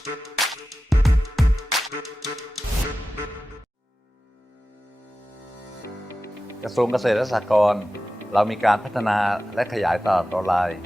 กระทรวงเกษตรและสหกรณ์เรามีการพัฒนาและขยายตลาดออนไลน์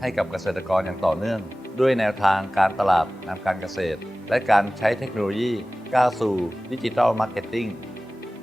ให้กับเกษตรกรอย่างต่อเนื่อง ด้วยแนวทางการตลาดนำการเกษตร และการใช้เทคโนโลยีก้าวสู่ดิจิทัลมาร์เก็ตติ้ง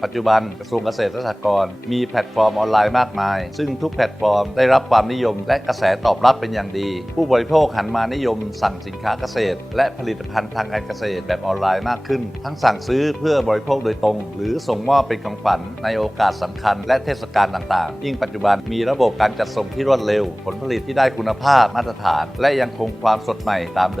ปัจจุบันกระทรวงเกษตรและสหกรณ์มีแพลตฟอร์มออนไลน์มากมาย ซึ่งทุกแพลตฟอร์มได้รับความนิยม และกระแสตอบรับเป็นอย่างดี ผู้บริโภคหันมานิยม สั่งสินค้าเกษตร และผลิตภัณฑ์ทางการเกษตรแบบออนไลน์มากขึ้น ทั้งสั่งซื้อเพื่อบริโภคโดยตรง หรือส่งมอบเป็นของขวัญในโอกาสสำคัญ และเทศกาลต่างๆ ยิ่งปัจจุบันมีระบบการจัดส่งที่รวดเร็ว ผลผลิตที่ได้คุณภาพมาตรฐาน และยังคงความสดใหม่ตามเ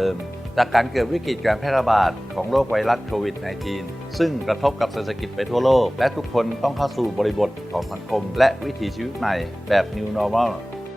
ดิม จากการเกิดวิกฤตการแพร่ระบาดของโรคไวรัสโควิด -19 ซึ่งกระทบกับเศรษฐกิจไปทั่วโลก และทุกคนต้องเข้าสู่บริบทของสังคม และวิถีชีวิตใหม่แบบ New Normal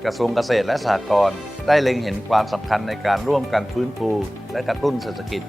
กระทรวงเกษตรและสหกรณ์ได้เล็งเห็นความสำคัญในการร่วมกันฟื้นฟูและกระตุ้นเศรษฐกิจ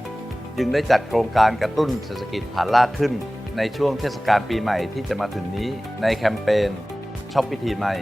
จึงได้จัดโครงการกระตุ้นเศรษฐกิจผ่านลากขึ้น ในช่วงเทศกาลปีใหม่ที่จะมาถึงนี้ ในแคมเปญช็อปวิธีใหม่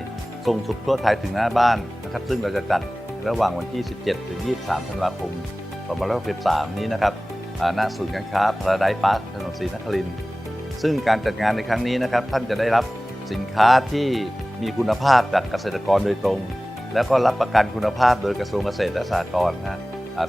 ส่งสุขทั่วไทยถึงหน้าบ้านนะครับซึ่งเราจะจัดระหว่างวันที่ 17 ถึง 23 ธันวาคม 2563 นี้นะครับ ณศูนย์การค้าพาราไดพาร์คถนนศรีนครินทร์ซึ่งการจัดงานในครั้งนี้นะครับ ท่านจะได้รับสินค้าที่มีคุณภาพจากเกษตรกรโดยตรง แล้วก็รับประกันคุณภาพโดยกระทรวงเกษตรและสหกรณ์นะ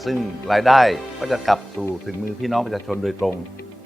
ซึ่งรายได้ก็จะกลับสู่ถึงมือพี่น้องประชาชนโดยตรง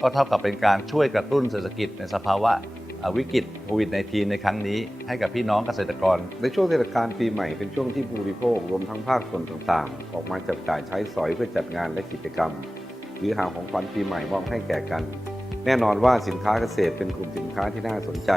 ก็เท่ากับเป็นการช่วยกระตุ้นเศรษฐกิจในสภาวะวิกฤตโควิด -19 ในครั้งนี้ให้กับพี่น้องเกษตรกร ในช่วงเทศกาลปีใหม่เป็นช่วงที่ผู้บริโภครวมทั้งภาคส่วนต่างๆ ออกมาจับจ่ายใช้สอยเพื่อจัดงานและกิจกรรม หรือหาของขวัญปีใหม่มอบให้แก่กัน แน่นอนว่าสินค้าเกษตรเป็นกลุ่มสินค้าที่น่าสนใจ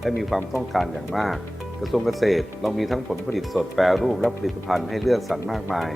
และมีความต้องการอย่างมาก กระทรวงเกษตรเรามีทั้งผลผลิตสดแปรรูปและผลิตภัณฑ์ให้เลือกสรรมากมาย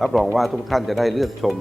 รับรองว่าทุกท่านจะได้เลือกชม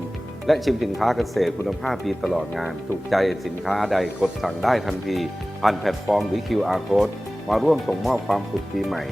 และชิมสินค้าเกษตรคุณภาพดีตลอดงาน ถูกใจสินค้าใดกดสั่งได้ทันทีผ่านแพลตฟอร์มหรือ QR code มาร่วมส่งมอบความสุขปีใหม่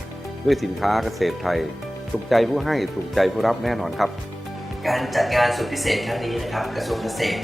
ด้วยสินค้าเกษตรไทยถูกใจผู้ให้ถูกใจผู้รับแน่นอนครับ การจัดงานสุดพิเศษครั้งนี้นะครับ กระทรวงเกษตร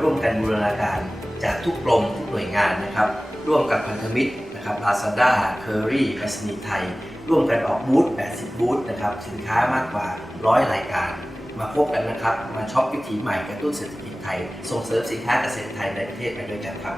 ร่วมกันบูรณาการจากทุกกรมทุกหน่วยงานนะครับ ร่วมกับพันธมิตรนะครับลาซาด้าเคอรี่ไปรษณีย์ไทย ร่วมกันออกบูธ 80 บูธนะครับ สินค้ามากกว่า 100 รายการ มาพบกันนะครับ มาช็อปวิถีใหม่กระตุ้นเศรษฐกิจไทย ส่งเสริมสินค้าเกษตรไทยในประเทศไปด้วยกันครับ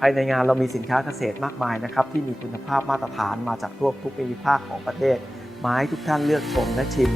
ภายในงานเรามีสินค้าเกษตรมากมายนะครับ ที่มีคุณภาพมาตรฐานมาจากทั่วทุกภูมิภาคของประเทศ มาให้ทุกท่านเลือกชมและชิม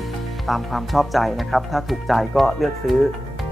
ตามความชอบใจนะครับ ถ้าถูกใจก็เลือกซื้อ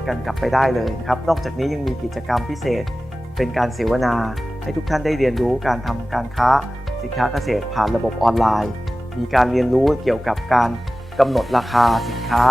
กันกลับไปได้เลยนะครับ นอกจากนี้ยังมีกิจกรรมพิเศษ เป็นการเสวนา ให้ทุกท่านได้เรียนรู้การทำการค้าสินค้าเกษตรผ่านระบบออนไลน์ มีการเรียนรู้เกี่ยวกับการกำหนดราคาสินค้า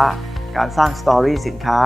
การสร้างสตอรี่สินค้า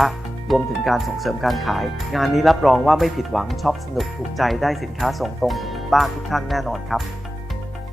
รวมถึงการส่งเสริมการขาย งานนี้รับรองว่าไม่ผิดหวังช็อปสนุกถูกใจได้สินค้าส่งตรงถึงบ้านทุกท่านแน่นอนครับ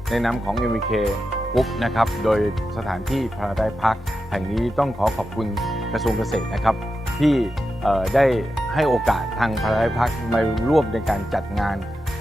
ในนามของ MVK ปุ๊บนะครับ โดยสถานที่พาราไดพักแห่งนี้ต้องขอขอบคุณกระทรวงเกษตรนะครับ ที่ได้ให้โอกาสทางพาราไดพักมาร่วมในการจัดงาน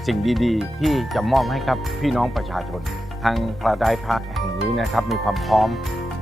สิ่งดีๆ ที่จะมอบให้กับพี่น้องประชาชน ทางพาราไดพักแห่งนี้นะครับมีความพร้อม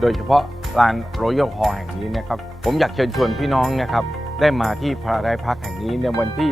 โดยเฉพาะลานรอยัลฮอลแห่งนี้นะครับ ผมอยากเชิญชวนพี่น้องนะครับได้มาที่พาราไดพักแห่งนี้ในวันที่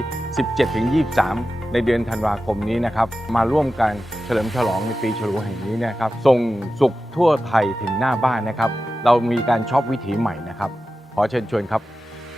17-23 ในเดือนธันวาคมนี้นะครับ มาร่วมกัน เฉลิมฉลองในปีฉลูแห่งนี้นะครับส่งสุขทั่วไทยถึงหน้าบ้านนะครับ เรามีการช็อปวิถีใหม่นะครับ ขอเชิญชวนครับ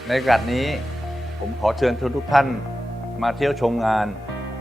ในโอกาสนี้ผมขอเชิญชวนทุกท่านมาเที่ยวชมงาน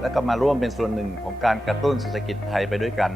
และก็มาร่วมเป็นส่วนหนึ่งของการกระตุ้นเศรษฐกิจไทยไปด้วยกัน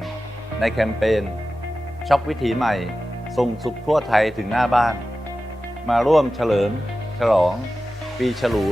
ในแคมเปญช็อปวิถีใหม่ ส่งสุขทั่วไทยถึงหน้าบ้าน มาร่วมเฉลิมฉลอง ปีฉลู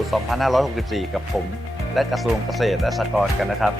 2564 กับผม และกระทรวงเกษตรและสหกรณ์กันนะครับ